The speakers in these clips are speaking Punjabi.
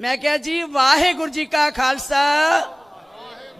ਮੈਂ ਕਿਹਾ ਜੀ, ਵਾਹਿਗੁਰੂ ਜੀ ਕਾ ਖਾਲਸਾ।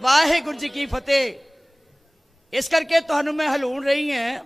ਵਾਹਿਗੁਰੂ ਜੀ ਕੀ ਫਤਿਹ। ਇਸ ਕਰਕੇ ਤੁਹਾਨੂੰ ਮੈਂ ਹਲੂਣ ਰਹੀ ਹਾਂ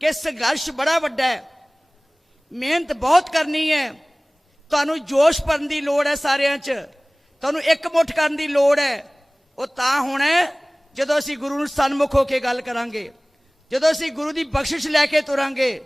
ਕਿ ਸੰਘਰਸ਼ ਬੜਾ ਵੱਡਾ ਹੈ। ਮਿਹਨਤ ਬਹੁਤ ਕਰਨੀ ਹੈ। ਤੁਹਾਨੂੰ ਜੋਸ਼ ਭਰਨ ਦੀ ਲੋੜ ਹੈ ਸਾਰਿਆਂ 'ਚ। ਤੁਹਾਨੂੰ ਇੱਕ ਮੁੱਠ ਕਰਨ ਦੀ ਲੋੜ ਹੈ। ਉਹ ਤਾਂ ਹੋਣਾ ਜਦੋਂ ਅਸੀਂ ਗੁਰੂ ਨੂੰ ਸਨਮੁਖ ਹੋ ਕੇ ਗੱਲ ਕਰਾਂਗੇ। ਜਦੋਂ ਅਸੀਂ ਗੁਰੂ ਦੀ ਬਖਸ਼ਿਸ਼ ਲੈ ਕੇ ਤੁਰਾਂਗੇ।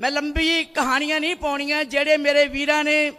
ਮੈਂ ਲੰਬੀ ਕਹਾਣੀਆਂ ਨਹੀਂ ਪਾਉਣੀਆਂ ਜਿਹੜੇ ਮੇਰੇ ਵੀਰਾਂ ਨੇ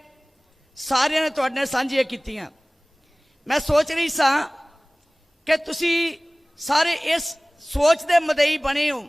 ਸਾਰਿਆਂ ਨੇ ਤੁਹਾਡੇ ਨਾਲ ਸਾਂਝੀਆਂ ਕੀਤੀਆਂ। ਮੈਂ ਸੋਚ ਰਹੀ ਸਾਂ ਕਿ ਤੁਸੀਂ ਸਾਰੇ ਇਸ ਸੋਚ ਦੇ ਮਦਈ ਬਣੇ ਹੋ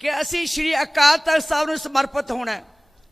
ਕਿ ਅਸੀਂ ਸ਼੍ਰੀ ਅਕਾਲ ਤਖਤ ਸਾਹਿਬ ਨੂੰ ਸਮਰਪਿਤ ਹੋਣਾ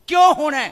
ਕਿਉਂ ਹੋਣਾ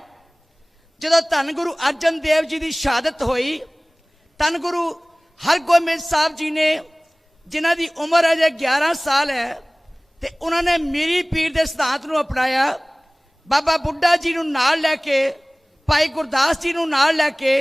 ਜਦੋਂ ਧੰਨ ਗੁਰੂ ਅਰਜਨ ਦੇਵ ਜੀ ਦੀ ਸ਼ਹਾਦਤ ਹੋਈ, ਧੰਨ ਗੁਰੂ ਹਰਗੋਬਿੰਦ ਸਾਹਿਬ ਜੀ ਨੇ, ਜਿਨ੍ਹਾਂ ਦੀ ਉਮਰ ਅਜੇ 11 ਸਾਲ ਹੈ, ਤੇ ਉਹਨਾਂ ਨੇ ਮੀਰੀ ਪੀਰ ਦੇ ਸਿਧਾਂਤ ਨੂੰ ਅਪਣਾਇਆ। ਬਾਬਾ ਬੁੱਢਾ ਜੀ ਨੂੰ ਨਾਲ ਲੈ ਕੇ ਭਾਈ ਗੁਰਦਾਸ ਜੀ ਨੂੰ ਨਾਲ ਲੈ ਕੇ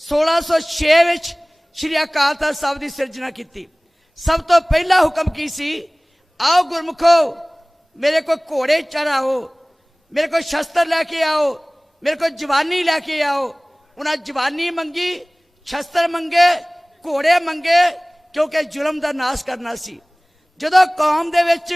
1606 ਵਿੱਚ ਸ਼੍ਰੀ ਅਕਾਲ ਤਖਤ ਸਾਹਿਬ ਦੀ ਸਿਰਜਣਾ ਕੀਤੀ। ਸਭ ਤੋਂ ਪਹਿਲਾ ਹੁਕਮ ਕੀ ਸੀ? ਆਓ ਗੁਰਮੁਖੋ, ਮੇਰੇ ਕੋਲ ਘੋੜੇ ਚੜਾਓ ਮੇਰੇ ਕੋਲ ਸ਼ਸਤਰ ਲੈ ਕੇ ਆਓ, ਮੇਰੇ ਕੋਲ ਜਵਾਨੀ ਲੈ ਕੇ ਆਓ। ਉਹਨਾਂ ਜਵਾਨੀ ਮੰਗੀ, ਸ਼ਸਤਰ ਮੰਗੇ, ਘੋੜੇ ਮੰਗੇ, ਕਿਉਂਕਿ ਜ਼ੁਲਮ ਦਾ ਨਾਸ਼ ਕਰਨਾ ਸੀ। ਜਦੋਂ ਕੌਮ ਦੇ ਵਿੱਚ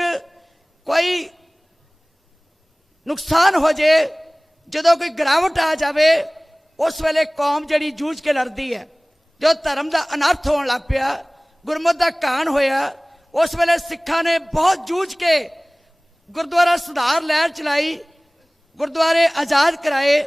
ਕੋਈ ਨੁਕਸਾਨ ਹੋ ਜੇ ਜਦੋਂ ਕੋਈ ਗਿਰਾਵਟ ਆ ਜਾਵੇ, ਉਸ ਵੇਲੇ ਕੌਮ ਜਿਹੜੀ ਜੂਝ ਕੇ ਲੜਦੀ ਹੈ। ਜੋ ਧਰਮ ਦਾ ਅਨਰਥ ਹੋਣ ਲੱਗ ਪਿਆ, ਗੁਰਮਤ ਦਾ ਕਾਣ ਹੋਇਆ, ਉਸ ਵੇਲੇ ਸਿੱਖਾਂ ਨੇ ਬਹੁਤ ਜੂਝ ਕੇ ਗੁਰਦੁਆਰਾ ਸੁਧਾਰ ਲਹਿਰ ਚਲਾਈ, ਗੁਰਦੁਆਰੇ ਆਜ਼ਾਦ ਕਰਾਏ,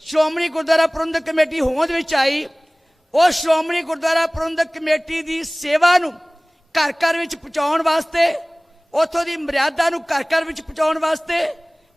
ਸ਼੍ਰੋਮਣੀ ਗੁਰਦੁਆਰਾ ਪ੍ਰਬੰਧਕ ਕਮੇਟੀ ਹੋਂਦ ਵਿੱਚ ਆਈ। ਉਹ ਸ਼੍ਰੋਮਣੀ ਗੁਰਦੁਆਰਾ ਪ੍ਰਬੰਧਕ ਕਮੇਟੀ ਦੀ ਸੇਵਾ ਨੂੰ ਘਰ ਘਰ ਵਿੱਚ ਪਹੁੰਚਾਉਣ ਵਾਸਤੇ, ਉਥੋਂ ਦੀ ਮਰਿਆਦਾ ਨੂੰ ਘਰ ਘਰ ਵਿੱਚ ਪਹੁੰਚਾਉਣ ਵਾਸਤੇ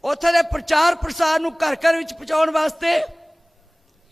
ਉੱਥੇ ਦੇ ਪ੍ਰਚਾਰ ਪ੍ਰਸਾਰ ਨੂੰ ਘਰ ਘਰ ਵਿੱਚ ਪਹੁੰਚਾਉਣ ਵਾਸਤੇ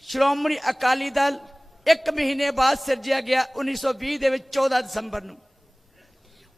ਸ਼੍ਰੋਮਣੀ ਅਕਾਲੀ ਦਲ ਇੱਕ ਮਹੀਨੇ ਬਾਅਦ ਸਿਰਜਿਆ ਗਿਆ 1920 ਦੇ ਵਿੱਚ 14 ਦਸੰਬਰ ਨੂੰ।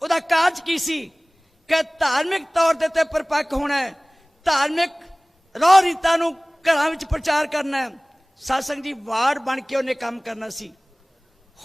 ਉਹਦਾ ਕਾਰਜ ਕੀ ਸੀ? ਕਿ ਧਾਰਮਿਕ ਤੌਰ ਦੇ ਤੇ ਪਰਪੱਕ ਹੋਣਾ ਹੈ। ਧਾਰਮਿਕ ਰੋਹ ਰੀਤਾਂ ਨੂੰ ਘਰਾਂ ਵਿੱਚ ਪ੍ਰਚਾਰ ਕਰਨਾ ਹੈ। ਸਾਸੰਗ ਜੀ, ਵਾਰਡ ਬਣ ਕੇ ਉਹਨੇ ਕੰਮ ਕਰਨਾ ਸੀ।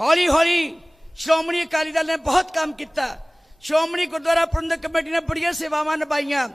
ਹੌਲੀ ਹੌਲੀ ਸ਼੍ਰੋਮਣੀ ਅਕਾਲੀ ਦਲ ਨੇ ਬਹੁਤ ਕੰਮ ਕੀਤਾ। ਸ਼੍ਰੋਮਣੀ ਗੁਰਦੁਆਰਾ ਪ੍ਰਬੰਧਕ ਕਮੇਟੀ ਨੇ ਬੜੀਆਂ ਸੇਵਾਵਾਂ ਨਿਭਾਈਆਂ।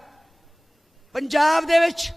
ਪੰਜਾਬ ਦੇ ਵਿੱਚ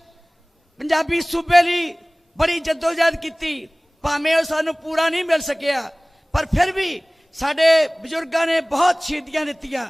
ਪੰਜਾਬੀ ਸੂਬੇ ਲਈ ਬੜੀ ਜਦੋਜਹਿਦ ਕੀਤੀ। ਭਾਵੇਂ ਉਹ ਸਾਨੂੰ ਪੂਰਾ ਨਹੀਂ ਮਿਲ ਸਕਿਆ, ਪਰ ਫਿਰ ਵੀ ਸਾਡੇ ਬਜ਼ੁਰਗਾਂ ਨੇ ਬਹੁਤ ਸ਼ਹੀਦੀਆਂ ਦਿੱਤੀਆਂ।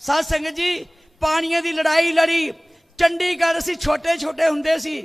ਸਾਧ ਸੰਗਤ ਜੀ, ਪਾਣੀਆਂ ਦੀ ਲੜਾਈ ਲੜੀ, ਚੰਡੀਗੜ੍ਹ ਅਸੀਂ ਛੋਟੇ ਛੋਟੇ ਹੁੰਦੇ ਸੀ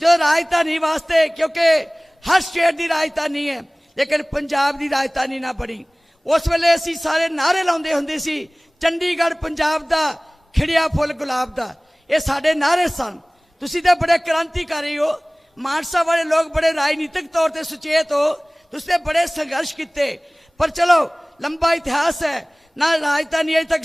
ਜੋ ਰਾਜਧਾਨੀ ਵਾਸਤੇ, ਕਿਉਂਕਿ ਹਰ ਸਟੇਟ ਦੀ ਰਾਜਧਾਨੀ ਹੈ, ਲੇਕਿਨ ਪੰਜਾਬ ਦੀ ਰਾਜਧਾਨੀ ਨਾ ਬਣੀ। ਉਸ ਵੇਲੇ ਅਸੀਂ ਸਾਰੇ ਨਾਰੇ ਲਾਉਂਦੇ ਹੁੰਦੇ ਸੀ, ਚੰਡੀਗੜ੍ਹ ਪੰਜਾਬ ਦਾ ਖਿੜਿਆ ਫੁੱਲ ਗੁਲਾਬ ਦਾ। ਇਹ ਸਾਡੇ ਨਾਰੇ ਸਨ। ਤੁਸੀਂ ਤਾਂ ਬੜੇ ਕ੍ਰਾਂਤੀਕਾਰੀ ਹੋ। ਮਾਨਸਾ ਵਾਲੇ ਲੋਕ ਬੜੇ ਰਾਜਨੀਤਿਕ ਤੌਰ ਤੇ ਸੁਚੇਤ ਹੋ। ਤੁਸੀਂ ਬੜੇ ਸੰਘਰਸ਼ ਕੀਤੇ। ਪਰ ਚਲੋ, ਲੰਬਾ ਇਤਿਹਾਸ ਹੈ। ਨਾ ਰਾਜਧਾਨੀ ਅਜੇ ਤੱਕ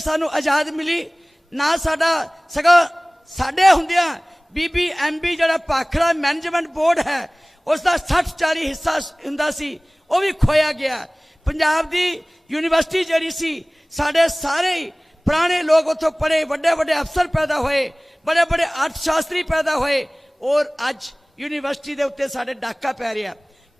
ਸਾਨੂੰ ਆਜ਼ਾਦ ਮਿਲੀ, ਨਾ ਸਾਡਾ ਸਗੋਂ ਸਾਡੇ ਹੁੰਦਿਆਂ ਬੀਬੀਐਮਬੀ ਜਿਹੜਾ ਪਾਖੜਾ ਮੈਨੇਜਮੈਂਟ ਬੋਰਡ ਹੈ ਉਸ ਦਾ 60 40 ਹਿੱਸਾ ਹੁੰਦਾ ਸੀ, ਉਹ ਵੀ ਖੋਇਆ ਗਿਆ। ਪੰਜਾਬ ਦੀ ਯੂਨੀਵਰਸਿਟੀ ਜਿਹੜੀ ਸੀ, ਸਾਡੇ ਸਾਰੇ ਪੁਰਾਣੇ ਲੋਕ ਉੱਥੋਂ ਪੜ੍ਹੇ ਵੱਡੇ ਵੱਡੇ ਅਫਸਰ ਪੈਦਾ ਹੋਏ। ਬੜੇ ਬੜੇ ਅਰਥ ਸ਼ਾਸਤਰੀ ਪੈਦਾ ਹੋਏ ਔਰ ਅੱਜ ਯੂਨੀਵਰਸਿਟੀ ਦੇ ਉੱਤੇ ਸਾਡੇ ਡਾਕਾ ਪੈ ਰਿਹਾ।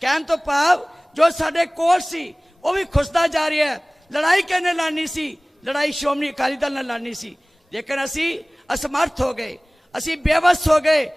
ਕਹਿਣ ਤੋਂ ਭਾਵ ਜੋ ਸਾਡੇ ਕੋਲ ਸੀ, ਉਹ ਵੀ ਖੁਸ਼ਦਾ ਜਾ ਰਿਹਾ ਲੜਾਈ ਕਿਹਨੇ ਲੜਨੀ ਸੀ? ਲੜਾਈ ਸ਼੍ਰੋਮਣੀ ਅਕਾਲੀ ਦਲ ਨਾਲ ਲੜਨੀ ਸੀ। ਲੇਕਿਨ ਅਸੀਂ ਅਸਮਰਥ ਹੋ ਗਏ। ਅਸੀਂ ਬੇਵਸ ਹੋ ਗਏ।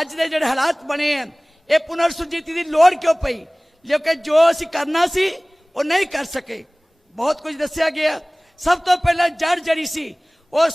ਅੱਜ ਦੇ ਜਿਹੜੇ ਹਾਲਾਤ ਬਣੇ ਆ ਇਹ ਪੁਨਰ ਸੁਰਜੀਤੀ ਦੀ ਲੋੜ ਕਿਉਂ ਪਈ? ਲੇਕਿਨ ਜੋ ਅਸੀਂ ਕਰਨਾ ਸੀ, ਉਹ ਨਹੀਂ ਕਰ ਸਕੇ। ਬਹੁਤ ਕੁਝ ਦੱਸਿਆ ਗਿਆ। ਸਭ ਤੋਂ ਪਹਿਲਾਂ ਜੜ ਜੜੀ ਸੀ, ਉਹ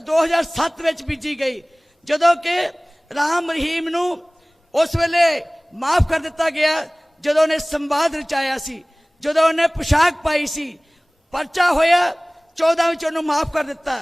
2007 ਵਿੱਚ ਬੀਜੀ ਗਈ। ਜਦੋਂ ਕਿ ਰਾਮ ਰਹੀਮ ਨੂੰ ਉਸ ਵੇਲੇ ਮਾਫ ਕਰ ਦਿੱਤਾ ਗਿਆ, ਜਦੋਂ ਉਹਨੇ ਸੰਵਾਦ ਰਚਾਇਆ ਸੀ, ਜਦੋਂ ਉਹਨੇ ਪੁਸ਼ਾਕ ਪਾਈ ਸੀ, ਪਰਚਾ ਹੋਇਆ 14 ਵਿੱਚ ਉਹਨੂੰ ਮਾਫ ਕਰ ਦਿੱਤਾ।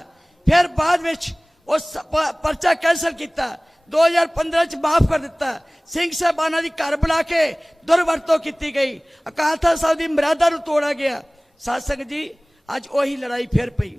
ਫਿਰ ਬਾਅਦ ਵਿੱਚ ਉਸ ਪ- ਪਰਚਾ ਕੈਂਸਲ ਕੀਤਾ 2015 ਚ ਮਾਫ ਕਰ ਦਿੱਤਾ। ਸਿੰਘ ਸਾਹਿਬਾਨਾਂ ਦੀ ਘਰ ਬੁਲਾ ਕੇ ਦੁਰਵਰਤੋਂ ਕੀਤੀ ਗਈ। ਅਕਾਲ ਤਖਤ ਸਾਹਿਬ ਦੀ ਮਰਿਆਦਾ ਨੂੰ ਤੋੜਾ ਗਿਆ। ਸਾਧ ਸੰਗਤ ਜੀ, ਅੱਜ ਉਹੀ ਲੜਾਈ ਫਿਰ ਪਈ।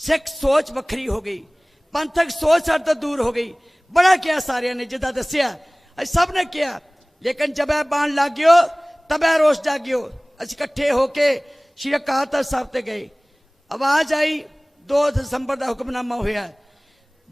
ਸਿੱਖ ਸੋਚ ਵੱਖਰੀ ਹੋ ਗਈ, ਪੰਥਕ ਸੋਚ ਸਾਡੇ ਤੋਂ ਦੂਰ ਹੋ ਗਈ। ਬੜਾ ਕਿਹਾ ਸਾਰਿਆਂ ਨੇ, ਜਿੱਦਾਂ ਦੱਸਿਆ। ਅਸੀਂ ਸਭ ਨੇ ਕਿਹਾ, ਲੇਕਿਨ ਜਬੈ ਬਾਣ ਲੱਗ ਗਿਓ, ਤਬੈ ਰੋਸ਼ ਜਾਗਿਓ ਅਸੀਂ ਇਕੱਠੇ ਹੋ ਕੇ ਸ਼੍ਰੀ ਅਕਾਲ ਤਖਤ ਸਾਹਿਬ ਤੇ ਗਏ। ਆਵਾਜ਼ ਆਈ 2 ਦਸੰਬਰ ਦਾ ਹੁਕਮਨਾਮਾ ਹੋਇਆ।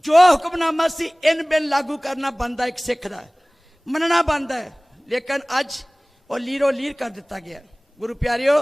ਜੋ ਹੁਕਮਨਾਮਾ ਸੀ, ਇਨ ਬਿਨ ਲਾਗੂ ਕਰਨਾ ਬੰਦਾ ਇੱਕ ਸਿੱਖ ਦਾ। ਮੰਨਣਾ ਬੰਦਾ ਲੇਕਿਨ ਅੱਜ ਉਹ ਲੀਰੋ ਲੀਰ ਕਰ ਦਿੱਤਾ ਗਿਆ। ਗੁਰੂ ਪਿਆਰਿਓ,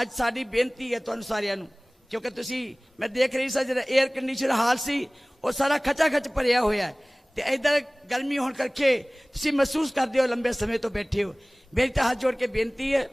ਅੱਜ ਸਾਡੀ ਬੇਨਤੀ ਹੈ ਤੁਹਾਨੂੰ ਸਾਰਿਆਂ ਨੂੰ। ਕਿਉਂਕਿ ਤੁਸੀਂ, ਮੈਂ ਦੇਖ ਰਹੀ ਸਾਂ ਜਿਹੜਾ 에ਅਰ ਕੰਡੀਸ਼ਨ ਹਾਲ ਸੀ, ਉਹ ਸਾਰਾ ਖਚਾ ਖਚ ਭਰਿਆ ਹੋਇਆ ਹੈ। ਤੇ ਇਧਰ ਗਰਮੀ ਹੋਣ ਕਰਕੇ ਤੁਸੀਂ ਮਹਿਸੂਸ ਕਰਦੇ ਹੋ ਲੰਬੇ ਸਮੇਂ ਤੋਂ ਬੈਠੇ ਹੋ। ਮੇਰੀ ਤਾਂ ਹੱਥ ਜੋੜ ਕੇ ਬੇਨਤੀ ਹੈ,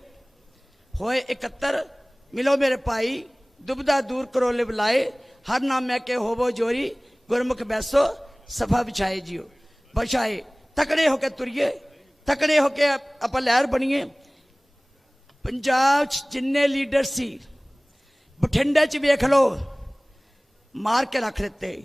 ਹੋਏ 71 ਮਿਲੋ ਮੇਰੇ ਭਾਈ, ਦੁਬਦਾ ਦੂਰ ਕਰੋ ਲਿਵ ਲਾਏ ਹਰ ਨਾਮ ਮੈਂ ਕੇ ਹੋਵੋ ਜੋਰੀ, ਗੁਰਮੁਖ ਬੈਸੋ ਸਫਾ ਵਿਛਾਏ ਜਿਓ। ਬਛਾਏ ਤਕੜੇ ਹੋ ਕੇ ਤੁਰੀਏ, ਤਕੜੇ ਹੋ ਕੇ ਆਪਾਂ ਲਹਿਰ ਬਣੀਏ। ਪੰਜਾਬ 'ਚ ਜਿੰਨੇ ਲੀਡਰ ਸੀ ਬਠਿੰਡੇ 'ਚ ਵੇਖ ਲਓ, ਮਾਰ ਕੇ ਰੱਖ ਦਿੱਤੇ।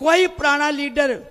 ਕੋਈ ਪੁਰਾਣਾ ਲੀਡਰ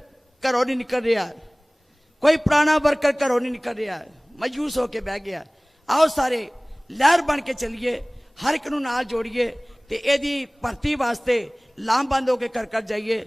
ਘਰੋਂ ਨਹੀਂ ਨਿਕਲ ਰਿਹਾ। ਕੋਈ ਪੁਰਾਣਾ ਵਰਕਰ ਘਰੋਂ ਨਹੀਂ ਨਿਕਲ ਰਿਹਾ। ਮਜੂਸ ਹੋ ਕੇ ਬਹਿ ਗਿਆ। ਆਓ ਸਾਰੇ, ਲਹਿਰ ਬਣ ਕੇ ਚੱਲੀਏ, ਹਰ ਇੱਕ ਨੂੰ ਨਾਲ ਜੋੜੀਏ ਤੇ ਇਹਦੀ ਭਰਤੀ ਵਾਸਤੇ ਲਾਮਬੰਦ ਹੋ ਕੇ ਕਰ ਕਰ ਜਾਈਏ।